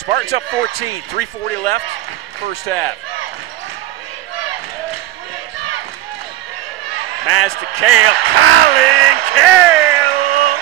Spartans up 14, 340 left, first half. Maz to Kale, Colin Kale!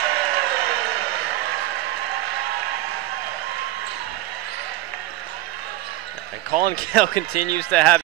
And Colin Kale continues to have